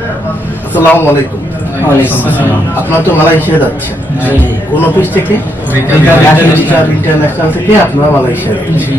আসসালামু আলাইকুম। আপনারা তো মালয়েশিয়া যাচ্ছেন। কোন অফিস থেকে? ইন্টারন্যাশনাল। থেকে আপনারা মালয়েশিয়া যাচ্ছেন।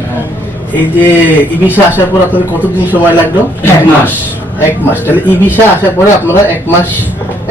এই যে ই ভিসা আসার পর আপনাদের কতদিন সময় লাগল? এক মাস। এক মাস। তাহলে ই ভিসা আসার পরে আপনারা এক মাস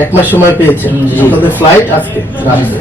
এক মাস সময় পেয়েছেন। আপনাদের ফ্লাইট আজকে রাত্রে।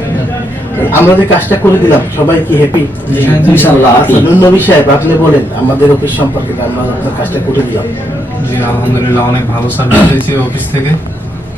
আমরা যে কাজটা করে দিলাম। সবাই কি হ্যাপি ইনশাআল্লাহ। নবী সাহেব আপনি বলেন আমাদের অফিস সম্পর্কে আমরা আপনার কাজটা করে দিলাম। জি আলহামদুলিল্লাহ অনেক ভালো সার্ভিস এই অফিস থেকে।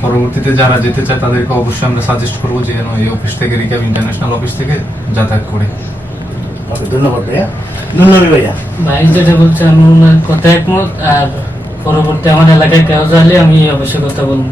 পরবর্তীতে যারা যেতে চায় তাদেরকে অবশ্যই আমরা সাজেস্ট করব যে যেন এই অফিস থেকে রিক্যাব ইন্টারন্যাশনাল অফিস থেকে যাতায়াত করে। ধন্যবাদ ভাইয়া। নবী ভাইয়া। ভাই যেটা বলছে আমি ওনার কথা একমত। আর পরবর্তী আমার এলাকায় কেউ আমি অবশ্যই কথা বলব।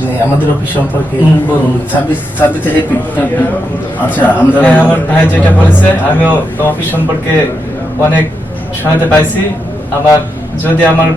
আপনি আমাদের অফিস সম্পর্কে বলুন। হ্যাপি আচ্ছা আমরা হ্যাঁ, আমার ভাই যেটা বলেছে আমিও অফিস সম্পর্কে অনেক পাইছি। আবার যদি আমার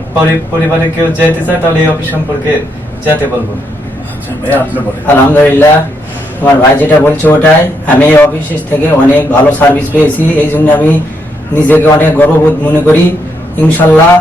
পরিবারে কেউ যেতে চায় তাহলে এই অফিস সম্পর্কে যেতে বলব। আচ্ছা ভাইয়া আপনি বলেন। আলহামদুলিল্লাহ তোমার ভাই যেটা বলছে ওটাই। আমি এই অফিস থেকে অনেক ভালো সার্ভিস পেয়েছি। এই জন্য আমি নিজেকে অনেক গর্ববোধ মনে করি। ইনশাল্লাহ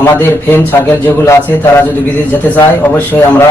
আমাদের ফ্রেন্ড সার্কেল যেগুলো আছে তারা যদি বিদেশ যেতে চায় অবশ্যই আমরা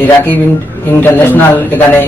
এই রাকিব ইন্টারন্যাশনাল এখানে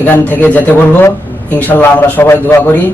এখান থেকে যেতে বলব। ইনশাল্লাহ আমরা সবাই দোয়া করি।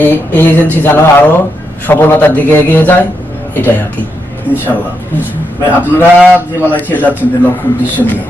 এই এই এজেন্সি যেন আরও সফলতার দিকে এগিয়ে যায় এটাই আর কি। ইনশাল্লাহ। আপনারা যে মালয়েশিয়া যাচ্ছেন যে লক্ষ্য উদ্দেশ্য নিয়ে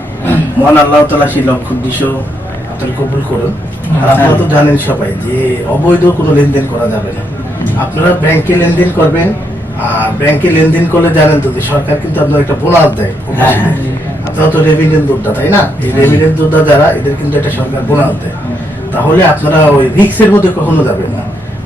মহান আল্লাহ তালা সেই লক্ষ্য উদ্দেশ্য আপনার কবুল করুন। আর আপনারা তো জানেন সবাই যে অবৈধ কোনো লেনদেন করা যাবে না। আপনারা ব্যাংকে লেনদেন করবেন আর ব্যাংকে লেনদেন করলে জানেন তো সরকার কিন্তু আপনার একটা বোনাস দেয় হ্যাঁ, হ্যাঁ। আপনারা তো রেভিনিউ দুধটা তাই না? এই রেভিনিউ দুধটা যারা এদের কিন্তু একটা সরকার বোনাস দেয়। তাহলে আপনারা ওই রিক্সের মধ্যে কখনো যাবেন না।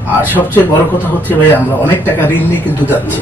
আর সবচেয়ে বড় কথা হচ্ছে ভাই আমরা অনেক টাকা ঋণ নিয়ে কিন্তু যাচ্ছি।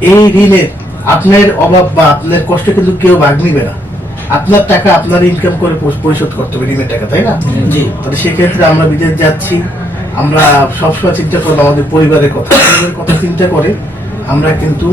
এই ঋণের আপনার অভাব বা আপনার কষ্ট কিন্তু কেউ ভাগ নিবে না। আপনার টাকা আপনার ইনকাম করে পরিশোধ করতে হবে ঋণের টাকা তাই না? জি। তাহলে সেক্ষেত্রে আমরা বিদেশ যাচ্ছি। আমরা সবসময় চিন্তা করব আমাদের পরিবারের কথা। পরিবারের কথা চিন্তা করে আমরা কিন্তু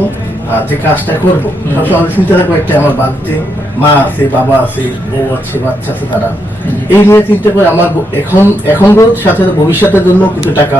যে কাজটা করব সবসময় আমাদের চিন্তা থাকব একটা আমার বাড়িতে মা আছে বাবা আছে বউ আছে বাচ্চা আছে তারা। এই নিয়ে চিন্তা করে আমার এখন এখন সাথে সাথে ভবিষ্যতের জন্য কিছু টাকা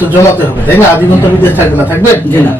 তো জমাতে হবে তাই না? আজীবন তো বিদেশ থাকবে না থাকবে? না।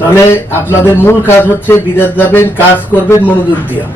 তাহলে আপনাদের মূল কাজ হচ্ছে বিদেশ যাবেন কাজ করবেন মনোযোগ দিয়া।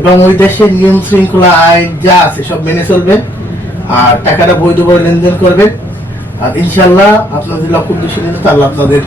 এবং ওই দেশের নিয়ম শৃঙ্খলা আইন যা আছে সব মেনে চলবেন আর টাকাটা বৈধভাবে লেনদেন করবেন। আর ইনশাল্লাহ আপনাদের লক্ষ্য উদ্দেশ্যে নিয়ে তাহলে আপনাদের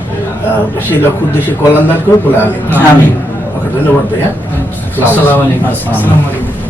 সেই লক্ষ্য উদ্দেশ্যে কল্যাণ দান করে বলে আমি ধন্যবাদ ভাইয়া। আসসালামু আসসালামু আলাইকুম। আসসালামু আলাইকুম।